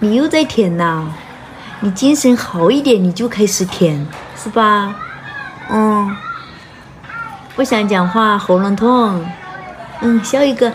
你又在舔呐？你精神好一点，你就开始舔，是吧？嗯。不想讲话，喉咙痛。嗯，笑一个。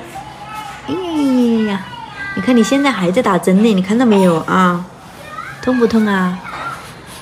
哎呀！你看你现在还在打针呢，你看到没有啊？痛不痛啊？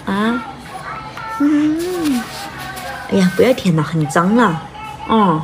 啊？嗯。哎呀，不要舔了，很脏了。哦。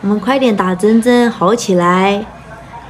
我们快点打针针，好起来，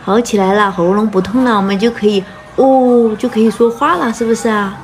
好起来了，喉咙不痛了，我们就可以哦，就可以说话了，是不是啊？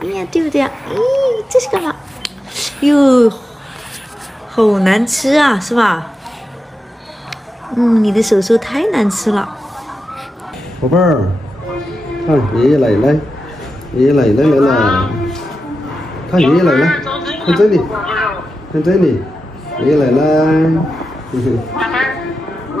哎呀，对不对啊？咦，这是干嘛？哟，好难吃啊，是吧？嗯，你的手手太难吃了。宝贝儿，看爷爷奶奶，爷爷奶奶来了，看爷爷奶奶，看这里，看这里，爷爷奶奶。哈哈，我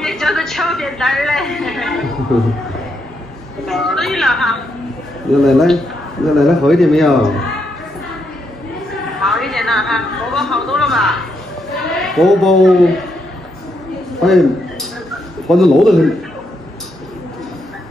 你叫他巧点单儿嘞。奶奶，你奶奶好一点没有？好一点了哈，宝宝好多了吧？宝宝，哎，反正乐得很。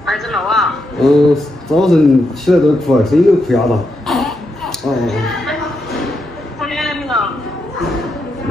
孩子闹啊？嗯，早晨起来都哭啊，声音都哭哑了。哦。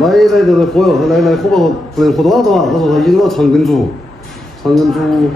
奶奶在这喝哟，他奶奶喝不不能喝多少啊？他说他饮了肠梗阻，肠梗阻，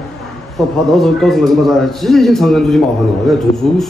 他怕到时候搞成那个嘛噻，急性肠梗阻就麻烦了，要做手术。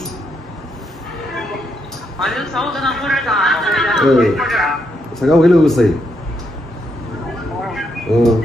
那就稍微给他喝点啥，哎，才该胃流噻。嗯。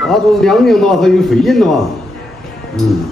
他说是两年了嘛，他有肺炎了嘛。嗯。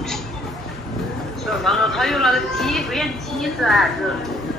是，然后他有那个鸡肺炎肌噻，是。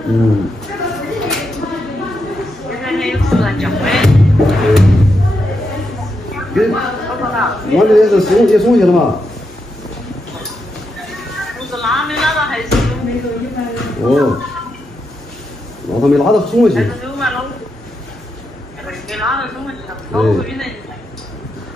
嗯。你那边也是送也送去了嘛？不是拉没拉到还是哦，那他没拉到松回去。没拉到松回去，保护病人。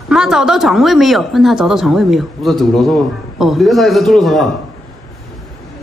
妈找到床位没有？问他找到床位没有？不在走廊上吗？哦，你那才在走廊上啊？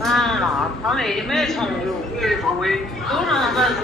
啊，那他那里没床位，有床位，走廊上反正是。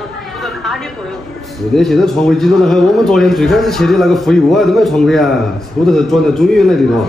是的，现在床位挤着了很。我们昨天最开始去的那个妇幼啊，都没床位啊，后头是转到中医院来的了。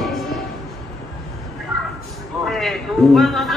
哎，我说主要是着急了，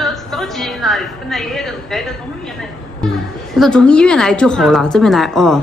本来也是该到中医院来。嗯，到中医院来就好了，这边来哦。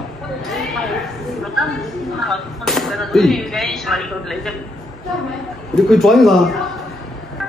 你可以转一下。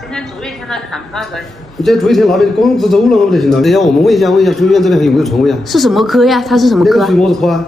今天住一天了看他噻。你今天住一天那边光值走廊不就行了？等下我们问一下，问一下中医院这边还有没有床位啊？是什么科呀？他是什么科？那个属么子科啊？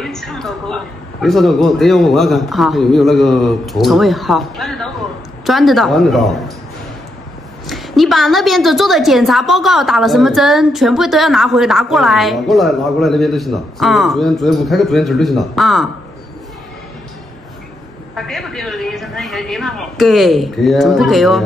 胃肠道科。等下我问下看，有没有那个床位？床位好。转得到不？转得到。你把那边的做的检查报告、打了什么针，全部都要拿回来拿过来。拿过来，拿过来那边就行了。啊。住院住院部开个住院证就行了。啊。他给不给那个医生？他应该给嘛哈？给，给呀，不给哦？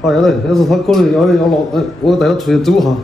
好，要得，要是他可能要要拿，哎，我带他出去走哈，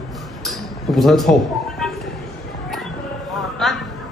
他不是很吵。哦，那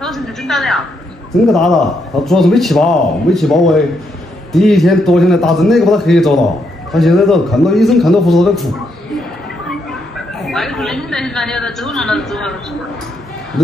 早晨就整到了呀？整个大了，他主要是没吃饱，没吃饱喂。第一天昨天来打针那个把他黑着了，他现在都看到医生看到护士都在哭。那个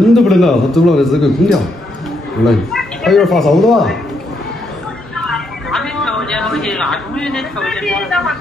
冷都不冷了，他走了那是个空调，不冷。他有点发烧的嘛？那没条件好些，那中医的条件好。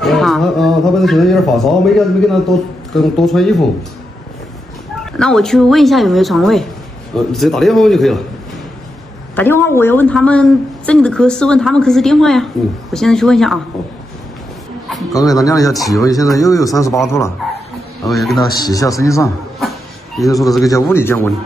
他嗯，他本身现在有点发烧，没给没给他多跟多穿衣服。那我去问一下有没有床位。呃，直接打电话问就可以了。打电话我要问他们这里的科室，问他们科室电话呀。嗯。我现在去问一下啊。好。刚给他量了一下体温，现在又有三十八度了，然后要给他洗一下身上。医生说的这个叫物理降温。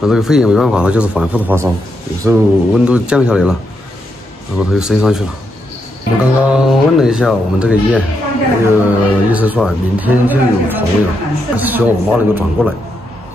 那这个肺炎没办法，他就是反复的发烧，有时候温度降下来了，然后他又升上去了。我们刚刚问了一下我们这个医院，那个医生说啊，明天就有床位了，还是希望我妈能够转过来，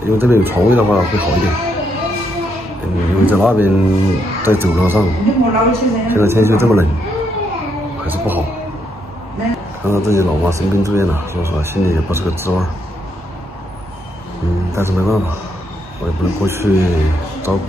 因为这边有床位的话会好一点。嗯，因为在那边在走廊上，现在天气这么冷，还是不好。看到自己老妈生病住院了，说实话心里也不是个滋味。嗯，但是没办法。我也不能过去照顾。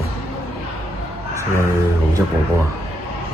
现在我们家宝宝啊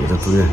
也在住院。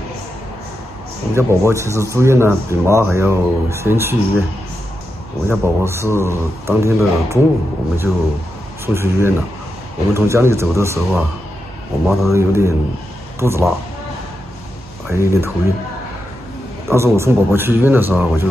我们家宝宝其实住院呢，比妈还要先去医院。我们家宝宝是当天的中午我们就送去医院了。我们从家里走的时候啊，我妈她有点肚子辣，还有一点头晕。当时我送宝宝去医院的时候，我就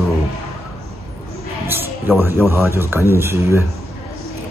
要要他就是赶紧去医院，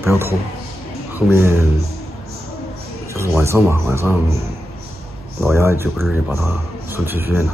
不要拖。后面就是晚上嘛，晚上老丫就不是也把他送去医院了。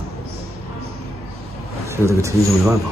现在这个天气没办法，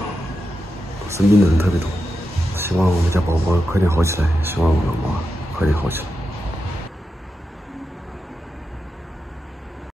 生病的人特别多。希望我们家宝宝快点好起来，希望我老妈快点好起来。